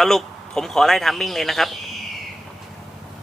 สรุปผมขอไล่ทัมมิ่งเลยนะครับ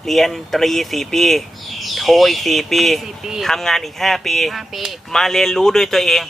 เรียนตรีสี่ปี โทอีกสี่ปีสี่ปี ทำงานอีกห้าปี ห้าปี มาเรียนรู้ด้วยตัวเอง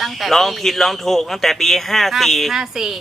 ตั้งแต่ลองผิดลองถูกตั้งแต่ปีห้าสี่ห้าสี่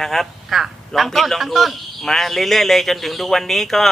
นะครับ ค่ะลองผิดลองตั้ถูต้กนมาเรื่อยๆเลย จนถึงทุกวันนี้ก็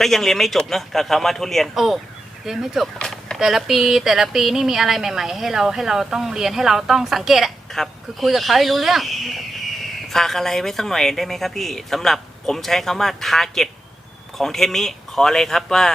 ก็ยังเรียนไม่จบเนอะกับคำว่าทุเรียน โอ้เรียนไม่จบ แต่ละปีแต่ละปีนี่มีอะไรใหม่ ๆ ให้เราให้เราต้องเรียนให้เราต้องสังเกตอะครับ คือคุยกับเขาให้รู้เรื่อง ฝากอะไรไว้สักหน่อยได้ไหมครับพี่สำหรับผมใช้คำว่าทาร์เก็ตของเทมนี้ขอเลยครับว่า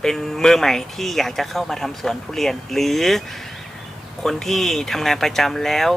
เป็นมือใหม่ที่อยากจะเข้ามาทำสวนทุเรียน หรือคนที่ทำงานประจำแล้ว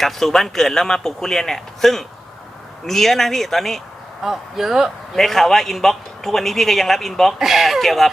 กลับสู่บ้านเกิดแล้วมาปลูกทุเรียนเนี่ย ซึ่งมีเยอะนะพี่ตอนนี้อ๋อเยอะได้ข่าวว่าอินบ็อกทุกวันนี้พี่ก็ยังรับอินบ็อกเกี่ยวกับ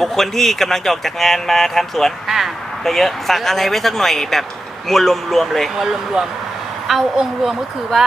บุคคลที่กำลังจะออกจากงานมาทำสวนอ่าก็เยอะฝากอะไรไว้สักหน่อยแบบมวลรวมๆเลย มวลรวมๆ เอาองค์รวมก็คือว่า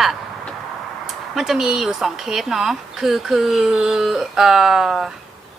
มันจะมีอยู่สองเคสเนาะคือคือเอ่อ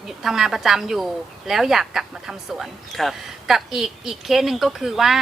อยู่ทำงานประจำอยู่ แล้วอยากกลับมาทำสวน ครับ กับอีกอีกเคสหนึ่งก็คือว่า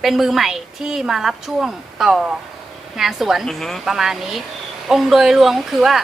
เป็นมือใหม่ที่มารับช่วงต่องานสวนอือฮึ ประมาณนี้ องค์โดยรวมก็คือว่า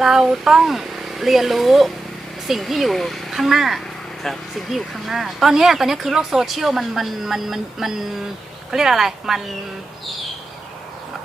เราต้องเรียนรู้สิ่งที่อยู่ข้างหน้า ครับ สิ่งที่อยู่ข้างหน้า ตอนเนี้ยตอนเนี้ยคือโลกโซเชียลมันมันมันมันมัน เขาเรียกอะไร มัน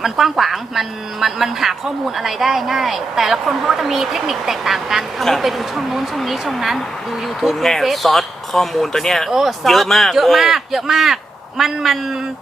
มันกว้างขวาง มัน มัน มันหาข้อมูลอะไรได้ง่าย แต่ละคนเขาก็จะมีเทคนิคแตกต่างกันครัเขาบไปดูช่องนู้นช่องนี้ช่องนั้น ดู พู YouTube ดดูง่ายเฟซ ซอสข้อมูลตัวเนี้ยโอ้ซสเยอะมากเยอะลมาก เยอะมาก มันมัน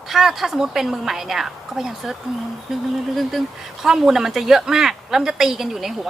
ถ้าถ้าสมมติเป็นมือใหม่เนี่ย ก็พยายามเซิร์ชดึงดึงดึงดึงดึงดึงข้อมูลน่ะมันจะเยอะมาก แล้วมันจะตีกันอยู่ในหัว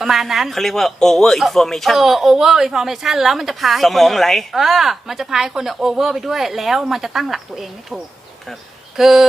ประมาณนั้นเขาเรียกว่า over information เออ over information แล้วมันจะพาให้สมองคนไหลเออมันจะพาให้คนเนี่ย over ไปด้วย แล้วมันจะตั้งหลักตัวเองไม่ถูกครับ คือ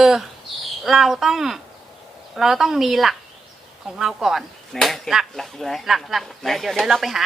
เราต้องเราต้องมีหลักของเราก่อนไหนหลักหลักอยู่ไหนหลักหลักไหนเดี๋ยวเดี๋ยวเดี๋ยวเราไปหา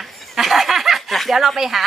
เดี๋ยวเราไปหา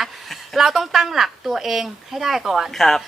เราต้องตั้งหลักตัวเองให้ได้ก่อนครับ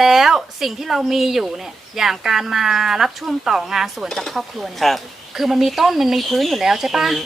แล้วสิ่งที่เรามีอยู่เนี่ยอย่างการมารับช่วงต่องานส่วนจากครอบครัวเนี่ยครับคือมันมีต้นมันมีพื้นอยู่แล้วใช่ปะอื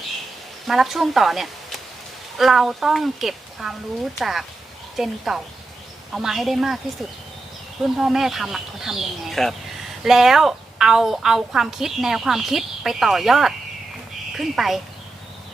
มมารับช่วงต่อเนี่ย เราต้องเก็บความรู้จากเจนเก่า เอามาให้ได้มากที่สุด รุ่นพ่อแม่ทำอะเขาทำยังไงครับ แล้วเอาเอาความคิดแนวความคิดไปต่อยอดขึ้นไป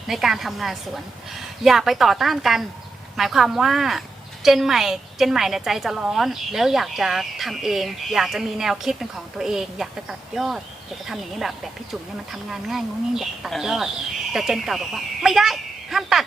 ในการทำงานสวน อย่าไปต่อต้านกัน หมายความว่าเจนใหม่ เจนใหม่เนี่ยใจจะร้อน แล้วอยากจะทำเอง อยากจะมีแนวคิดเป็นของตัวเอง อยากจะตัดยอด อยากจะทำอย่างนี้แบบแบบพี่จุ๋มเนี่ยมันทำงานง่ายงูนี่อยากจะตัดยอด แต่เจนเก่าบอกว่า ไม่ได้ ห้ามตัด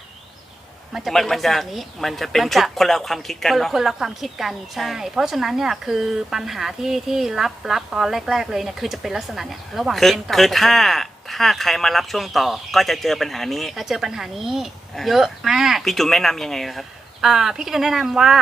มันจะมัเป็นนมัลันกษจะณะนี้ มันจะเป็นมันชุจะดคนละความคิดกันคนละเนาะ คนละความคิดกันใช่ ใช่ เพราะฉะนั้นเนี่ยคือปัญหาที่ที่รับรับตอนแรก ๆ เลยเนี่ยคือจะเป็นลักษณะเนี่ยระหว่างคือเจนเก่าคือกับเจนถ้าใหม่ถ้าใครมารับช่วงต่อก็จะเจอปัญหานี้ถ้าเจอปัญหานี้ อ่า เยอะมาก พี่จุ๋มแนะนำยังไงนะครับ อ่าพี่ก็จะแนะนำว่า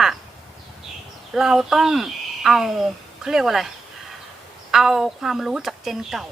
เราต้องเอาเขาเรียกว่าอะไร เอาความรู้จากเจนเก่า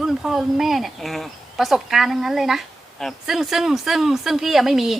รุ่นพ่อรุ่นแม่เนี่ย อืม ประสบการณ์ทั้งนั้นเลยนะครับ ซึ่งซึ่งซึ่งซึ่งพี่ยังไม่มี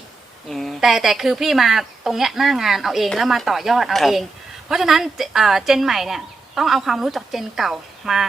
อืม แต่แต่คือพี่มาตรงเนี้ยหน้างานเอาเองแล้วมาต่อยอดเอาครับ เอง เพราะฉะนั้นเจอ่าเจนใหม่เนี่ยต้องเอาความรู้จากเจนเก่ามา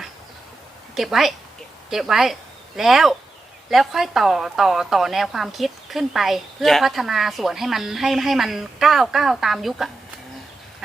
เก็บไว้ เก็บไว้แล้วแล้วค่อยต่อต่อต่อแนวความคิดขึ้นไป เพื่อพัฒนาส่วนให้มันให้ให้มันก้าวก้าวตามยุคอะ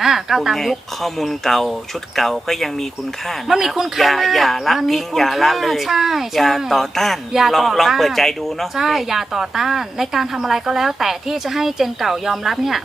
อ่าก้าวตามยุคพูดง่ายข้อมูลเก่าชุดเก่าก็ยังมีคุณค่ามัมันมีคุณค่าอย่าอย่าละมันมีทิ้งคุณอย่าละค่าเลยใช่อย่าใช่ต่อต้านอย่าลองต่อลองต้านเปิดใจดูเนาะใช่อย่าต่อต้าน ในการทำอะไรก็แล้ว แต่ที่จะให้เจนเก่ายอมรับเนี่ย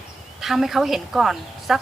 ทำให้เขาเห็นก่อนสัก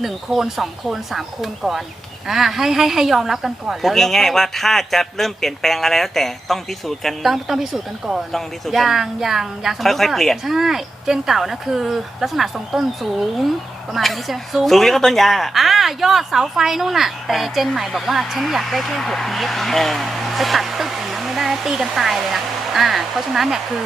หนึ่งโคนสองโคนสามโคนก่อน อ่าให้ให้ให้ยอมรับกันก่อนพูดแล้วง่ายแล้ๆว่าถ้าจะเริ่มเปลี่ยนแปลงอะไรแล้วแต่ต้องพิสูจน์กัน ต้องต้องพิสูจน์กันก่อนต้องพิสูจน์อกันย่างอย่างอย่างสมมติค่อยๆว่าเปลี่ยน ใช่ เจนเก่านะคือ ลักษณะทรงต้นสูงประมาณนี้ใช่ไหมสูงสูงนี้ก็ต้นยา อ่ายอดเสาไฟนู่นน่ะ แต่อ่า เจนใหม่บอกว่าฉันอยากได้แค่หกเมตรนะเออ ไปตัดตึกอย่างนั้นไม่ได้ตีกันตายเลยนะอ่า เพราะฉะนั้นเนี่ยคือ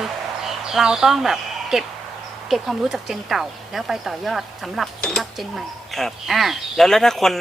เราต้องแบบเก็บเก็บความรู้จากเจนเก่า แล้วไปต่อยอดสำหรับสำหรับเจนใหม่ ครับ อ่า แล้วแล้วถ้าคน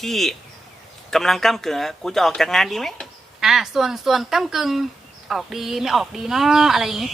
ที่กำลังก้ามเกลือกูจะออกจากงานดีไหม อ่า ส่วนส่วนก้ากึ่งออกดีไม่ออกดีเนาะอะไรอย่างนี้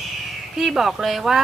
พี่บอกเลยว่า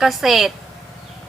เกษตร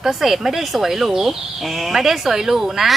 เกษตรไม่ได้สวยหรู อืมไม่ได้สวยหรูนะ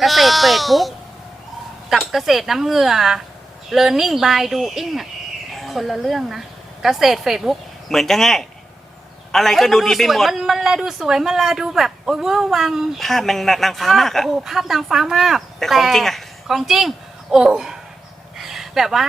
เกษตรเฟซบุ๊กกับเกษตรน้ำเหงื่อ learning by doing อะคนละเรื่องนะ เกษตรเฟซบุ๊กเหมือนจะง่าย อะไรก็ดูดีไปหมด มันมันแลดูสวยมันแลดูแบบโอ้ยเวอร์วัง ภาพแมงนางฟ้าภาพมากอะโอ้โหภาพนางฟ้ามาก แต่ของจริงอะของจริง โอ้แบบว่า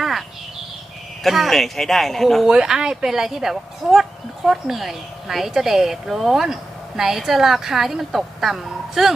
ก็เหนื่อยใช้ได้แหละโอ้เนาะยอ้ายเป็นอะไรที่แบบว่าโคตรโคตรเหนื่อย ไหนจะแดดร้อน ไหนจะราคาที่มันตกต่ำซึ่ง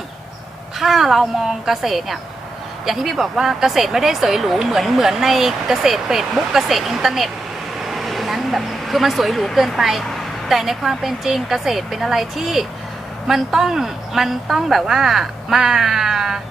ถ้าเรามองเกษตรเนี่ย อย่างที่พี่บอกว่าเกษตรไม่ได้สวยหรูเหมือนเหมือนในเกษตรเฟซบุ๊กเกษตรอินเทอร์เน็ตนั้นแบบคือมันสวยหรูเกินไป แต่ในความเป็นจริงเกษตรเป็นอะไรที่มันต้องมันต้องแบบว่ามา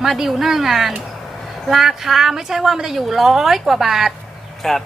มาดิวหน้างาน ราคาไม่ใช่ว่ามันจะอยู่ร้อยกว่าบาทครับ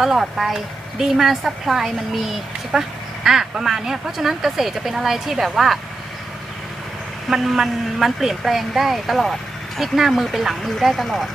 ตลอดไปดีมาซัพพลายมันมีใช่ปะอะประมาณเนี้ยเพราะฉะนั้นเกษตรจะเป็นอะไรที่แบบว่า มันมันมันเปลี่ยนแปลงได้ตลอดพลิกหน้ามือเป็นหลังมือได้ตลอด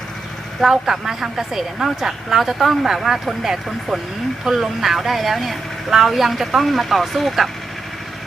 เรากลับมาทำเกษตรเนี่ยนอกจากเราจะต้องแบบว่าทนแดดทนฝนทนลมหนาวได้แล้วเนี่ย เรายังจะต้องมาต่อสู้กับ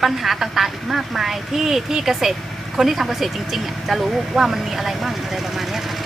ปัญหาต่างๆ อีกมากมายที่ที่เกษตรคนที่ทำเกษตรจริงๆอะจะรู้ว่ามันมีอะไรบ้างอะไรประมาณเนี้ยค่ะ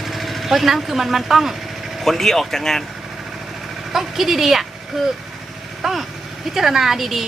เพราะฉะนั้นคือมันมันต้องคนที่ออกจากงาน ต้องคิดดีๆอะคือต้องพิจารณาดี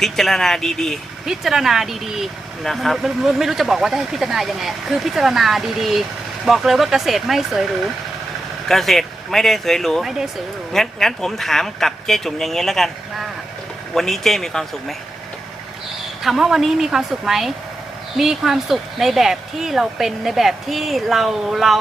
พิจารณาดีๆ พิจารณาดีๆๆนะครับไม่รู้ไม่รู้จะบอกว่าจะให้พิจารณายังไง คือพิจารณาดีๆ บอกเลยว่าเกษตรไม่สวยหรูเกษตรไม่ได้สวยหรูไม่ได้สวยหรูงั้นงั้นผมถามกับเจ๊จุ๋มอย่างนี้แล้วกัน ว่าวันนี้เจ๊มีความสุขไหมถามว่าวันนี้มีความสุขไหมมีความสุขในแบบที่เราเป็นในแบบที่เราเรา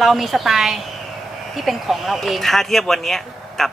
เรามีสไตล์ที่เป็นของเราเอง ถ้าเทียบวันเนี้ยกับ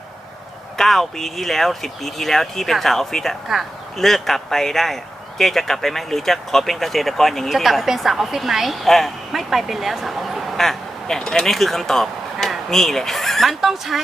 เก้าปีที่แล้วสิบปีที่แล้วที่เป็นค่ะ สาวออฟฟิศอะค่ะ เลิกกลับไปได้อะ เจ๊จะกลับไปไหมหรือจะขอเป็นเกษตรกรอย่างนี้จะดีกลับกไปว่าเป็นสาวออฟฟิศไหมอ่าไม่ไปเป็นแล้วสาวออฟฟิศอะเนี่ยอันนี้คือคำตอบอ่านี่แหละ มันต้องใช้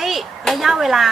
ระยะเวลา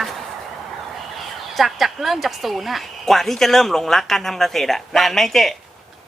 จากจากเริ่มจากศูนย์อะกว่าที่จะเริ่มหลงรักการทำเกษตรอะนานไหมเจ๊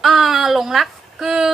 อ่าหลงรักคือ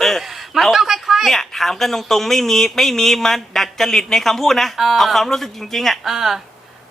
เออ มันเอาต้องค่อยๆ เนี่ยถามกันตรงๆไม่มีไม่มีมาดัดจริตในคำพูดนะ เออ เอาความรู้สึกจริงๆอะ เออ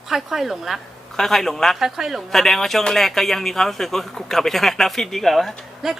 ค่อยๆหลงรัก ค่อยๆหลงรัก ค่อยๆหลงรัแสดงว่าช่วงแรกก็ยังมีความรู้สึกว่ากูกลับไปทำงานออฟฟิศดีกว่าวะ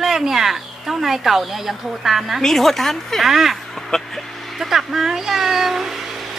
แรกๆเนี่ยเจ้านายเก่าเนี่ยยังโทรตามนะมีโทษทันด้วยอ่าจะกลับมายัง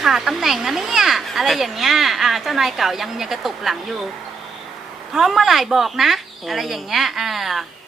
ขาดตำแหน่งนะเนี่ยอะไรอย่างเงี้ยอ่าเจ้านายเก่ายังยังกระตุกหลังอยู่พร้อมเมื่อไหร่บอกนะ อะไรอย่างเงี้ยอ่า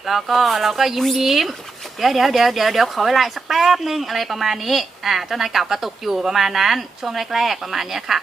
แล้วก็เราก็ยิ้มยิ้มเดี๋ยวเดี๋ยวเดี๋ยวเดี๋ยวเดี๋ยวขอเวลาอีกสักแป๊บนึงอะไรประมาณนี้อ่าเจ้านายเก่ากระตุกอยู่ประมาณนั้น ช่วงแรก ๆ ประมาณเนี้ยค่ะ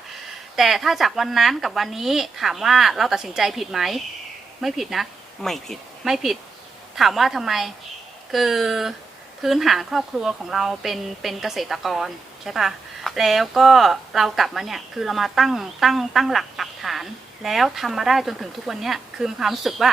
แต่ถ้าจากวันนั้นกับวันนี้ถามว่าเราตัดสินใจผิดไหม ไม่ผิดนะ ไม่ผิด ไม่ผิด ถามว่าทำไม คือพื้นฐานครอบครัวของเราเป็นเป็นเกษตรกรใช่ปะแล้วก็เรากลับมาเนี่ยคือเรามาตั้งตั้งตั้งหลักปักฐาน แล้วทำมาได้จนถึงทุกวันเนี้ยคือมีความรู้สึกว่า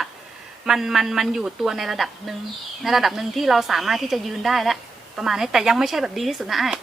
มันมันมันอยู่ตัวในระดับหนึ่งในระดับหนึ่งที่เราสามารถที่จะยืนได้แล้วประมาณนี้แต่ยังไม่ใช่แบบดีที่สุดนะไอ้าย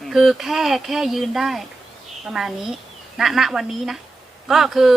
อืม คือแค่แค่ยืนได้ ประมาณนี้ ณณวันนี้นะ ก็คือ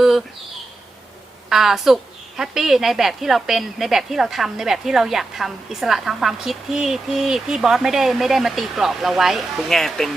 อ่าสุขแฮปปี้ในแบบที่เราเป็นในแบบที่เราทำในแบบที่เราอยากทำอิสระทางความคิดที่ที่ที่บอสไม่ได้ไม่ได้มาตีกรอบเราไว้พูดง่ายๆเป็น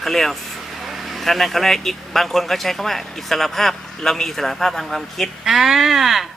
เขาเรียกว่าท่านนั้นเขาเรียกอีกบางคนเขาใช้คำว่าอิสระภาพเรามีอิสระภาพทางความคิด อ่า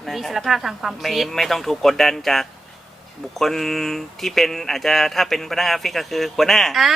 นะครับมีอิสรภาพทางความไม่คิดไม่ต้องถูกกดดันจาก บุคคลที่เป็นอาจจะถ้าเป็นพนักงานออฟฟิศก็คือหัวหน้า อ่า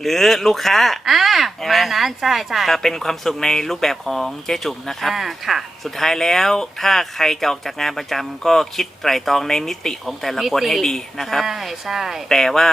หรือลูกค้า อ่าประมาณนั้นใช่ใช่ก็เป็นความสุขในรูปแบบของเจ๊จุ๋มนะครับ อ่าค่ะ สุดท้ายแล้วถ้าใครจะออกจากงานประจำก็คิดไตร่ตรองในมิติของแต่ละคนมิติ ให้ดีนะครับ ใช่ใช่แต่ว่า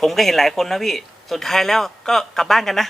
ผมก็เห็นหลายคนนะพี่ สุดท้ายแล้วก็กลับบ้านกันนะ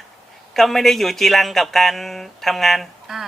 ก็ไม่ได้อยู่จีรังกับการทำงาน อ่า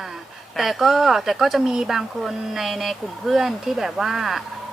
แต่ก็แต่ก็จะมีบางคนในในกลุ่มเพื่อนที่แบบว่า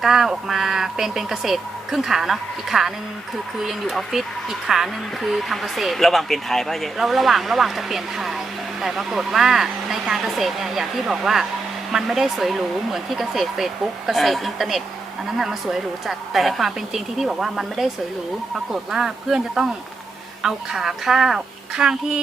ก้าวออกมาเป็นเป็นเกษตรครึ่งขาเนาะอีกขาหนึ่งคือคือยังอยู่ออฟฟิศอีกขาหนึ่งคือทำเกษตรระหว่างเปลี่ยนถ่ายป่ะเจ๊เราระหว่างระหว่างจะเปลี่ยนถ่าย แต่ปรากฏว่าในการเกษตรเนี่ยอย่างที่บอกว่ามันไม่ได้สวยหรูเหมือนที่เกษตรเฟซบุ๊กเกษตรอินเทอร์เน็ตอันนั้นน่ะมาสวยหรูจัดแต่ในความเป็นจริงที่พี่บอกว่ามันไม่ได้สวยหรูปรากฏว่าเพื่อนจะต้องเอาขาข้าวข้างที่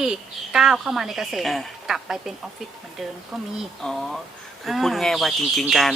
ก้าวเข้ามาในเกษตรอ่ากลับไปเป็นออฟฟิศเหมือนเดิมก็มีอ๋อคืออาพูดง่ายว่าจริง ๆ การ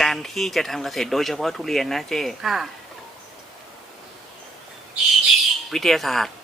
การที่จะทำเกษตรโดยเฉพาะทุเรียนนะเจ๊ค่ะ วิทยาศาสตร์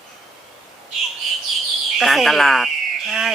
เกษตร การตลาดใช่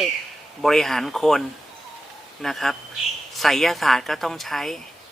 บริหารคนนะครับไสยศาสตร์ก็ต้องใช้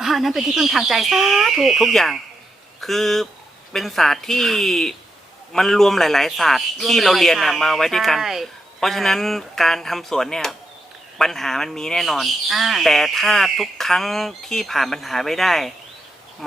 อ่านั่นเป็นที่พึ่งทางใจสาธุทุกอย่างคือเป็นศาสตร์ที่มันรวมหลาย ๆ ศาสตร์ที่เราเรียนน่ะมาไว้ด้วยกัน ใช่เพราะฉะนั้นการทำสวนเนี่ย ปัญหามันมีแน่นอน อ่าแต่ถ้าทุกครั้งที่ผ่านปัญหาไปได้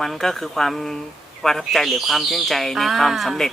มันก็คือความประทับใจหรือความชื่นใจในความสำเร็จ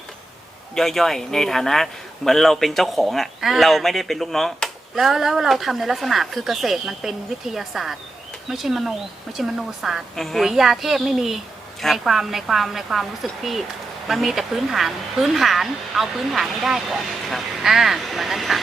ย่อยๆ ในฐานะ เหมือนเราเป็นเจ้าของอะ่ะ อ่า เราไม่ได้เป็นลูกน้อง แล้วแล้วเราทำในลักษณะคือเกษตรมันเป็นวิทยาศาสตร์ ไม่ใช่มโน ไม่ใช่มโนศาสตร์อือฮึปุ๋ยยาเทพไม่มีครับ ในความในความในความรู้สึกพี่ มันมีแต่พื้นฐาน พื้นฐานเอาพื้นฐานให้ได้ก่อนครับ อ่าเหมือนนั้นค่ะ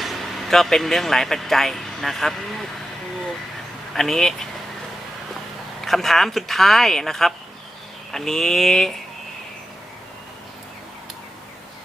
ก็เป็นเรื่องหลายปัจจัยนะครับ อันนี้คำถามสุดท้ายนะครับ อันนี้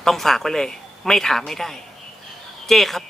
ต้องฝากไว้เลย ไม่ถามไม่ได้ เจ้ครับ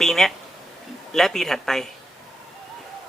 ปีเนี้ยและปีถัดไป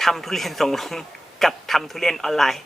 ทำทุเรียนส่งลงกับทำทุเรียนออนไลน์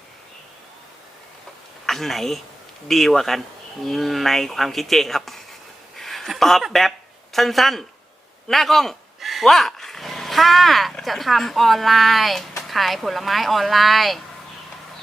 อันไหนดีกว่ากัน ในความคิดเจครับ ตอบแบบ สั้นๆ หน้ากล้องว่า ถ้าจะทำออนไลน์ ขายผลไม้ออนไลน์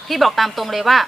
พี่บอกตามตรงเลยว่า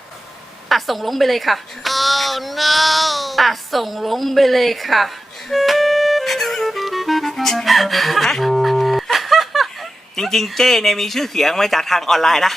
ตัดส่งลงไปเลยค่ะ oh no ตัดส่งลงไปเลยค่ะฮะจริงๆ เจ้เนี่ยมีชื่อเสียงมาจากทางออนไลน์นะ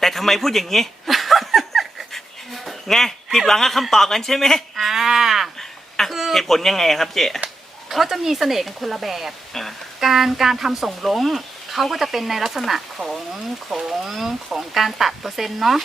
แต่ทำไมพูดอย่างนี้ ไง ผิดหวังกับคำตอบกันใช่ไหมอ่า อะคือ เหตุผลยังไงครับเจ้ เขาจะมีเสน่ห์กันคนละแบบ อ่าการการทำส่งลงเขาก็จะเป็นในลักษณะของของของการตัดเปอร์เซ็นต์เนาะ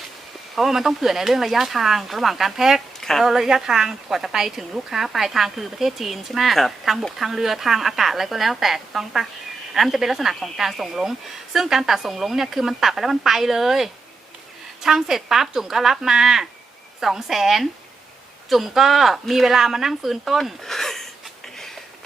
เพราะว่ามันต้องเผื่อในเรื่องระยะทางระหว่างการแพ็คครับ แล้วระยะทางกว่าจะไปถึงลูกค้าปลายทางคือประเทศจีนใช่ไหมครับ ทางบกทางเรือทางอากาศอะไรก็แล้วแต่ถูกต้องปะอันนั้นจะเป็นลักษณะของการส่งลง ซึ่งการตัดส่งลงเนี่ยคือมันตัดไปแล้วมันไปเลย ช่างเสร็จปั๊บจุ่มก็รับมาสองแสนจุ่มก็มีเวลามานั่งฟื้นต้น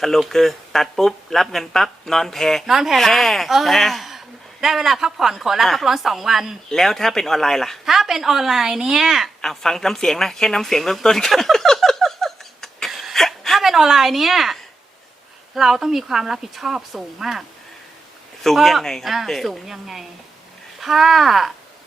สรุปคือตัดปุ๊บ รับเงินปั๊บ นอนแพนอนแพละแพเออนะได้เวลาพักผ่อนขอลาอะพักร้อนสองวัน แล้วถ้าเป็นออนไลน์ล่ะ ถ้าเป็นออนไลน์เนี่ยอะฟังน้ำเสียงนะ แค่น้ำเสียงเริ่มต้นกันถ้าเป็นออนไลน์เนี่ย เราต้องมีความรับผิดชอบสูงมากสูงเพาะยังไงครับอ่าเจ้สูงยังไง ถ้า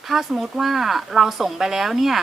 ถ้าสมมติว่าเราส่งไปแล้วเนี่ย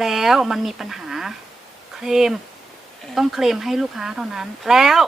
แล้วมันมีปัญหาเคลมต้องเคลมให้ลูกค้าเท่านั้น แล้ว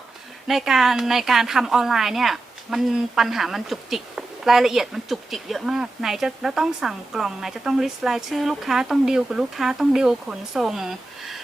ในการในการทำออนไลน์เนี่ย มันปัญหามันจุกจิก รายละเอียดมันจุกจิกเยอะมาก ไหนจะแล้วต้องสั่งกล่องไหนจะต้องลิสต์รายชื่อลูกค้าต้องดีลกับลูกค้าต้องดีลขนส่ง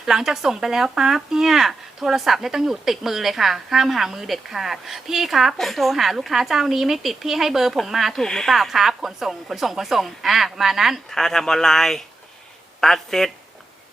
หลังจากส่งไปแล้วปั๊บเนี่ย โทรศัพท์เนี่ยต้องอยู่ติดมือเลยค่ะ ห้ามห่างมือเด็ดขาด พี่ครับผมโทรหาลูกค้าเจ้านี้ไม่ติดพี่ให้เบอร์ผมมาถูกหรือเปล่าครับ ขนส่งขนส่งขนส่งอ่าประมาณนั้น ถ้าทำออนไลน์ ตัดเสร็จ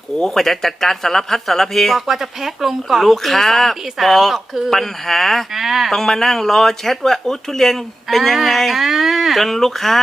โอ้กว่าจะจัดการสารพัดสารเพกว่ากว่าจะแพ็คลงกล่องลูกตีค้าสองตีสาบมอกต่อคืนปัญหาอ่าต้องมานั่งรอแชทว่าอู้ทุเรียนเป็นยังไงอ่าจนลูกค้า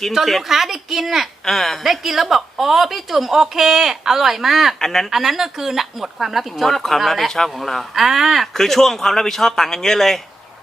กินจนเสร็จลูกค้าได้กินน่ะอ่าได้กินแล้วบอกโอ้พี่จุ๋มโอเค อร่อยมาก อันนั้น อันนั้นก็คือน่ะหมดความรับผิดหชมอบดขคอวางมเรารับแล้ผิวดชอบของเราอ่า คือช่วงความรับผิดชอบต่างกันเยอะเลย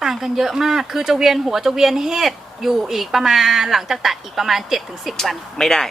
ต่างกันเยอะมาก คือจะเวียนหัวจะเวียนเฮดอยู่อีกประมาณหลังจากตัดอีกประมาณ7-10ถึง10วัน ไม่ได้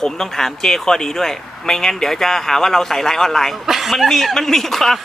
ผมต้องถามเจ้ข้อดีด้วย ไม่งั้นเดี๋ยวจะหาว่าเราใส่ไลน์ออนไลน์ มันมีมันมีความ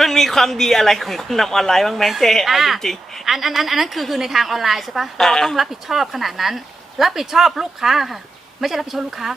มันมีความดีอะไรของคนนำออนไลน์บ้างไหมเจ้เอาจริงอันอันอันอันนั้นคือคือในทางออนไลน์ใช่ปะเออเราต้องรับผิดชอบขนาดนั้น รับผิดชอบลูกค้าค่ะ ไม่ใช่รับผิดชอบลูกค้า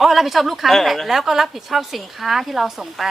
อ๋อรับผิดชอบลูกค้านั่นแหละแล้วก็รับผิดชอบสินค้าที่เราส่งไป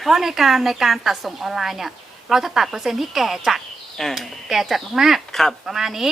เพราะในการในการตัดส่งออนไลน์เนี่ย เราจะตัดเปอร์เซ็นต์ที่แก่จัดๆอ่าแก่จัดมากครับๆประมาณนี้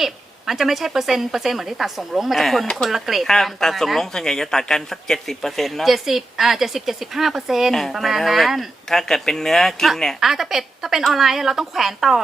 มันจะไม่ใช่เปอร์เซ็นต์เปอร์เซ็นต์เหมือนที่ตัดส่งลงมันจะอ่าคนคนละเกรดถ้ากันตัดส่งลงส่วนใหญ่จะตัดกันสักเจ็ดสิบเปอร์เซ็นต์เนาะเจ็ดสิบอ่าเจ็ดสิบเจ็ดสิบห้าเปอร์เซ็นต์อ่ประมาณแต่ถ้นั้น ถ้าเกิดเป็นเนื้อกินเนี่ยอ่าถ้าเป็นถ้าเป็นออนไลน์เนี่ยเราต้องแขวนต่อ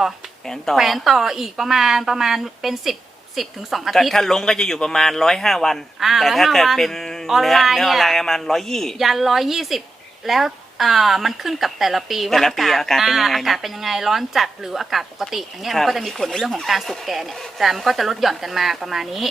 แผนต่อแขวนต่ออีกประมาณประมาณเป็นสิบสิบถึงสองอาถ้าทิตย์ถ้าลงก็จะอยู่ประมาณร้อยห้าวันอ่าแต่ถ้า105เกิดเป็นวันเนื้อออนไลน์เนื้อออนไลน์เนี่ยประมาณร้อยยี่ยันร้อยยี่สิบแล้ว อ่ามันขึ้นกับแต่ละปีว่าแต่ละปีอากาศเป็นยังไงนะอากาศเป็นยังไงร้อนจัดหรืออากาศปกติอย่างเงี้ยครับ มันก็จะมีผลในเรื่องของการสุกแก่เนี่ยแต่มันก็จะลดหย่อนกันมาประมาณนี้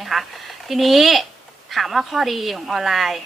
นะคะ ทีนี้ถามว่าข้อดีของออนไลน์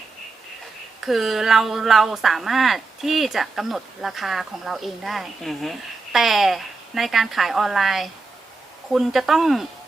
คือเราเราสามารถที่จะกำหนดราคาของเราเองได้ อือฮึแต่ในการขายออนไลน์ คุณจะต้อง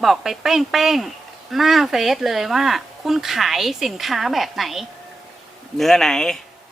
บอกไปเป้งเป้งๆหน้าเฟซเลยว่า คุณขายสินค้าแบบไหน เนื้อไหน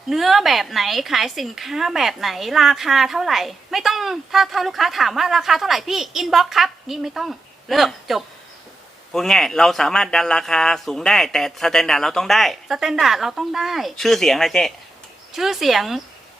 เนื้อแบบไหนขายสินค้าแบบไหนราคาเท่าไหร่ ไม่ต้องถ้าถ้าลูกค้าถามว่าราคาเท่าไหร่พี่อินบ็อกครับ นี่ไม่ต้องเลิกจบพูดง่ายเราสามารถดันราคาสูงได้ แต่สแตนดาร์ดเราต้องได้ สแตนดาร์ดเราต้องได้ ชื่อเสียงนะเจ๊ชื่อเสียง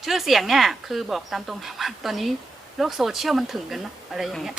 ชื่อเสียงเนี่ยคือบอกตามตรงนะว่าตอนนี้โลกโซเชียลมันถึงกันเนอะอะไรอย่างเงี้ย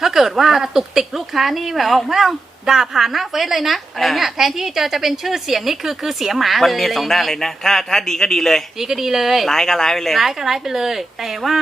ถ้าเกิดว่าตุกติกลูกค้านี่แบบว่าไม่เอาด่าผ่านหน้าเฟซเลยนะอะไรเงี้ยแทนที่จะจะเป็นชื่อเสียงนี่คือคือเสียหมามันเลยมีอะไรสองด้านเลยนะ ถ้าถ้าดีก็ดีเลย ดีก็ดีเลยร้ายก็ร้ายไปเลยร้ายก็ร้ายไปเลย แต่ว่า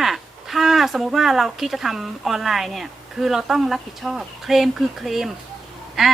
ถ้าสมมุติว่าเราคิดจะทำออนไลน์เนี่ย คือเราต้องรับผิดชอบ เคลมคือเคลม อ่า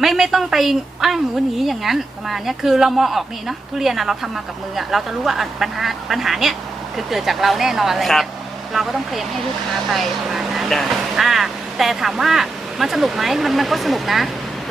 ไม่ไม่ต้องไปอ้างหนูหนีอย่างนั้นประมาณเนี้ยคือเรามองออกนี่เนาะทุเรียนนะเราทำมากับมืออะเราจะรู้ว่าอะปัญหาปัญหาเนี้ยคือเกิดจากเราแน่นอนอะไรครัเงี้บยเราก็ต้องเคลมให้ลูกค้าไปประมาณนั้นได้อ่า แต่ถามว่า มันสนุกไหมมันมันก็สนุกนะ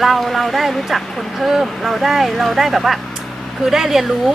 เราเราได้รู้จักคนเพิ่ม เราได้เราได้แบบว่า คือได้เรียนรู้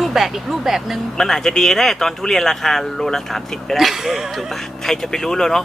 รูปแบบอีกรูปแบบหนึ่งมันอาจจะดีก็ได้ตอนทุเรียนราคาโลละสามสิบไปได้เท่ถูกปะใครจะไปรู้เลยเนาะ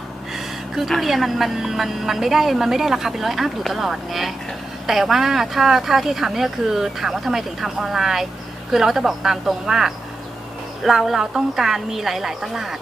คือทุเรียนมันมันมันมันไม่ได้มันไม่ได้ราคาเป็นร้อยอัพอยู่ตลอดไงแต่ว่าถ้าถ้าที่ทำเนี่ยคือถามว่าทำไมถึงทำออนไลน์ คือเราจะบอกตามตรงว่า เราเราต้องการมีหลาย ๆ ตลาด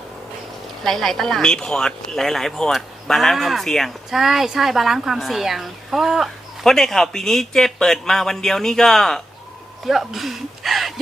หลาย ๆ ตลาด มีพอร์ตหลาย ๆ พอร์ตบาลานซ์ความเสี่ยง ใช่ใช่บาลานซ์ความเสี่ยง เพราะเพราะได้ข่าวปีนี้เจ๊เปิดมาวันเดียวนี่ก็ยอด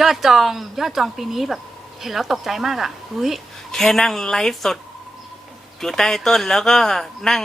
ยอดจองยอดจองปีนี้แบบ เห็นแล้วตกใจมากอะอุ้ยแค่นั่งไลฟ์สด อยู่ใต้ต้นแล้วก็นั่ง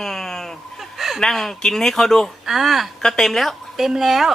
นั่งกินให้เขาดู อ่า ก็เต็มแล้ว เต็มแล้ว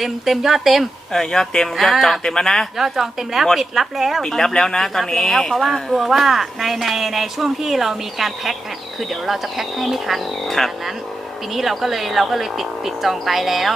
เต็มเต็มยอดเต็ม เออยอดเต็มยอดจองเต็มแล้วนะ ยอดจองเต็มแล้วหมดปิดรับแล้วปิดรับแล้วนะปิดตอนนี้แล้วเพราะว่าอ่ากลัวว่าในในในช่วงที่เรามีการแพ็คเนี่ยคือเดี๋ยวเราจะแพ็คให้ไม่ทันครับ ดังนั้น ปีนี้เราก็เลยเราก็เลยปิดปิดจองไปแล้ว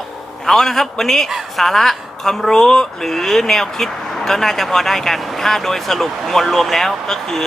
เอานะครับ วันนี้สาระความรู้หรือแนวคิดก็น่าจะพอได้กัน ถ้าโดยสรุปมวลรวมแล้วก็คือ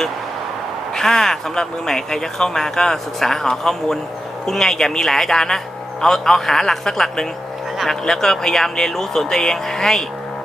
ถ้าสำหรับมือใหม่ใครจะเข้ามาก็ศึกษาหาข้อมูลพูดง่ายอย่ามีหลายอาจารย์นะเอาเอาหาหลักสักหลักหนึ่ง นะแล้วก็พยายามเรียนรู้ส่วนตัวเองให้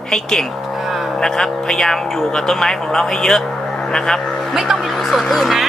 ให้เก่งอ่านะครับ พยายามอยู่กับต้นไม้ของเราให้เยอะนะครับ ไม่ต้องไปรู้ส่วนอื่นนะ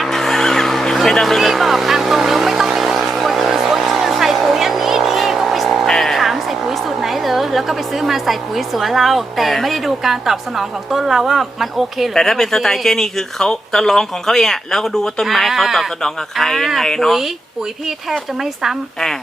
ไม่ต้องไปรู้พี่บอกตามตรงแล้วไม่ต้องไปรู้ส่วนอื่นส่วนอื่นใส่ปุ๋ยอันนี้ดีก็ไปก็ไปอ่าถามใส่ปุ๋ยสูตรไหนเลย แล้วก็ไปซื้อมาใส่ปุ๋ยสวนเรา แต่อ่า ไม่ได้ดูการตอบสนองของต้นเราว่ามันโอเคหรือแต่ถ้าเป็นสม่โอคไตล์เจนี่คือเขาจะลองของเขาเองอะแล้วก็ดูว่าต้นไม้อ่าเขาตอบสนองกับใครยังไงอ่าเนาะ ปุ๋ยปุ๋ยพี่แทบจะไม่ซ้ำ อ่า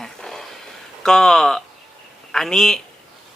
ก็ อันนี้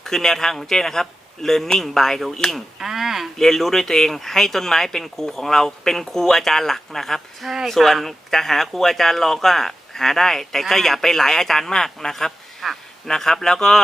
คือแนวทางของเจ้นะครับ learning by doing อ่า เรียนรู้ด้วยตัวเองให้ต้นไม้เป็นครูของเราเป็นครูอาจารย์หลักนะครับ ใช่ค่ะ ส่วนจะหาครูอาจารย์รองก็หาได้ แต่ก็อ่าอย่าไปหลายอาจารย์มากนะครับค่ะ นะครับ แล้วก็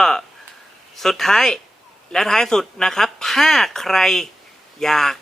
สุดท้ายและท้ายสุดนะครับ ถ้าใครอยาก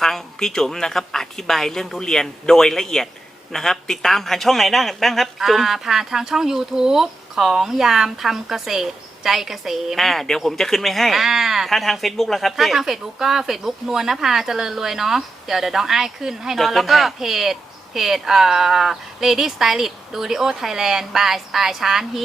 ฟังพี่จุ๋มนะครับ อธิบายเรื่องทุเรียนโดยละเอียดนะครับ ติดตามผ่านช่องไหนได้บ้างครับพี่จุ๋ม อ่าผ่านทางช่อง YouTube ของยามทำเกษตรใจเกษมอ่า เดี๋ยวผมจะขึ้นไว้ให้ อ่าถ้าทาง Facebook แล้วครับถ้าเจ๊ ทาง Facebook ก็ Facebook นวลนภาเจริญรวยเนาะเดี๋ยวเดี๋ยวน้องอ้ายขึ้นให้เดี๋ยวเนาะขึ้แล้วก็นให้ เพจเพจเอ่อ Lady Stylist Studio Thailand by Style ชานฮี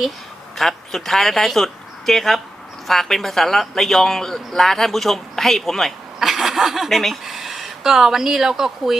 ครับ สุดท้ายและท้ายสุดเจ๊ครับ ฝากเป็นภาษาละระยองลาท่านผู้ชมให้ผมหน่อย ได้ไหม ก็วันนี้เราก็คุย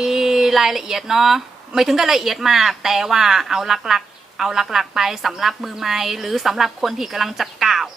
รายละเอียดเนาะไม่ถึงกับละเอียดมาก แต่ว่าเอาหลักๆ เอาหลักๆไปสำหรับมือใหม่หรือสำหรับคนที่กำลังจะก่าว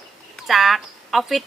จากออฟฟิศ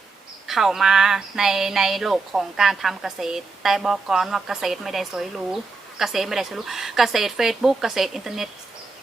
เข้ามาในในโลกของการทำเกษตร แต่บอกก่อนว่าเกษตรไม่ได้สวยหรู้เกษตรไม่ได้สวยหรู้เกษตร Facebook เกษตรอินเทอร์เน็ต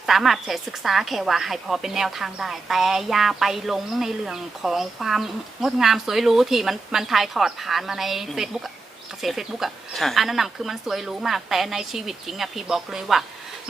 สามารถใช้ศึกษาแค่ว่าให้พอเป็นแนวทางได้ แต่อย่าไปหลงในเรื่องของความงดงามสวยหรู้ที่มันมันถ่ายทอดผ่านมาในอืม Facebook อะเกษตร Facebook อะใช่อันนั้นนะคือมันสวยหรู้มาก แต่ในชีวิตจริงอะพี่บอกเลยว่า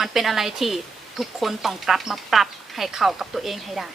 มันเป็นอะไรที่ ทุกคนต้องกลับมาปรับให้เข้ากับตัวเองให้ได้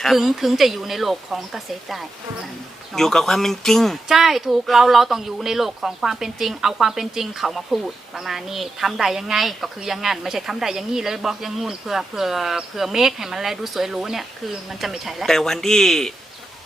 ครับ ถึงถึงจะอยู่ในโลกของเกษตรได้นั้นเนาะอยู่กับความเป็นจริง ใช่ถูกเราเราต้องอยู่ในโลกของความเป็นจริง เอาความเป็นจริงเขามาพูดประมาณนี้ทำได้ยังไงก็คืออยังงั้นไม่ใช่ทำได้อยังงี้เลยบอกอยังงูนเพื่อเพื่อเพื่อเมคให้มันแลดูสวยหรู้เนี่ยคือมันจะไม่ใช่แล้ว แต่วันที่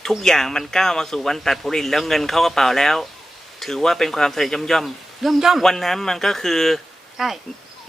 ทุกอย่างมันก้าวมาสู่วันตัดผลิตแล้วเงินเข้ากระเป๋าแล้ว ถือว่าเป็นความสำเร็จย่อมย่อมย่อมๆวันนั้นมันก็คือใช่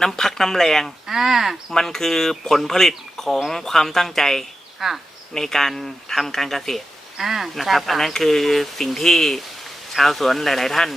น้ำพักน้ำแรง อ่ามันคือผลผลิตของความตั้งใจค่ะในการทำการเกษตรอ่านะครับใช่อันนั้นคือสิ่งที่ชาวสวนหลาย ๆ ท่าน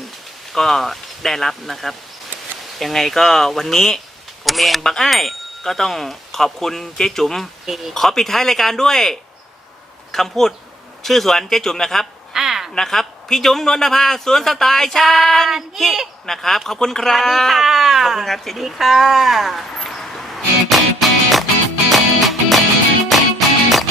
ก็ได้รับนะครับ ยังไงก็วันนี้ผมเองบักอ้ายก็ต้องขอบคุณเจ๊จุ๋มขอปิดท้ายรายการด้วยคำพูดชื่อสวนเจ๊จุ๋มนะครับ อ่า นะครับ พี่จุ๋มนวลนภาสวนสไตล์ชาญฮินะครับ ขอบคุณคสวัรัสดีค่ะ บ ขอบคุณครับสเจ๊วัสจุ๋ดีมค่ะ